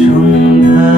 সন্ধ্যা।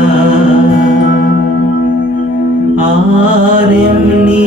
আর এমনি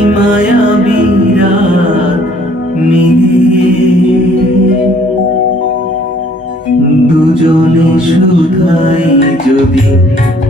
দুজনে শুধাই যদি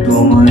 তোমার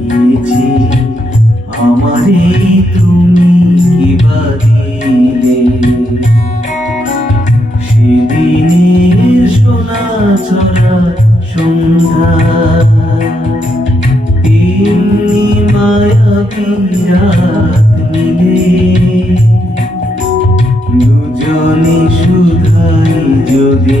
দুজনে শুধাই যদি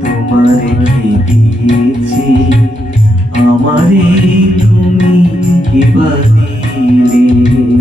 তোমার কি দিয়েছি আমারে তুমি কি সেদিনের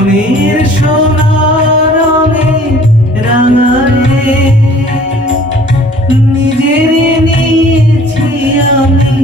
মনের সোনা রঙে রাঙায়ে নিজের নিয়েছি আমি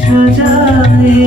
সাজায়ে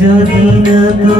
জানি না তো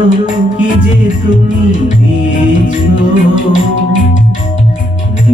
কি যে তুমি দিয়েছ।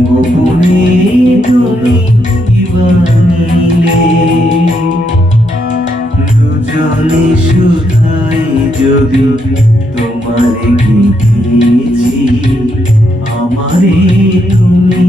গোপনে তুমি বানিলে দুজনে শুধাই যদি তোমারে দিয়েছি। আমারে তুমি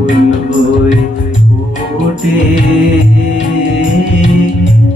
ফুল হয়ে ফোটে,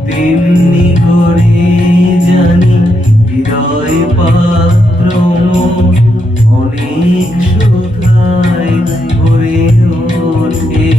তেমনি করে জানি হৃদয় পাত্র অনেক শোধায় ভরে ওঠে।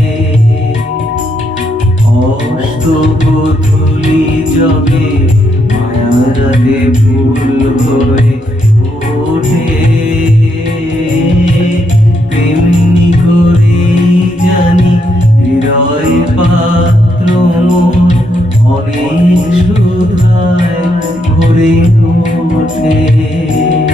অষ্ট গোধূলি জগে মায়ারাতে ফুল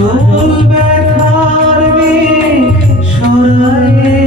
কাজল ব্যথার মেয়ে সরায়ে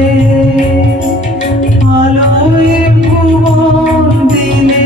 আলোয় ভুবন দিলে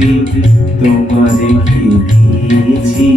যদি তোমারে দিয়েছি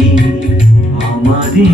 আমারে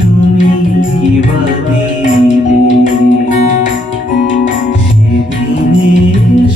তুমি কি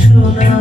সোনা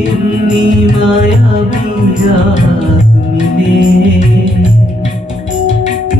এমনি মায়াবী রাত মিলে।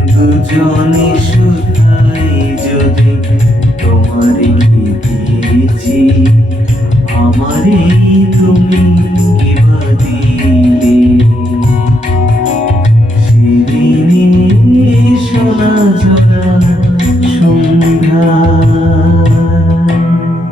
দুজনে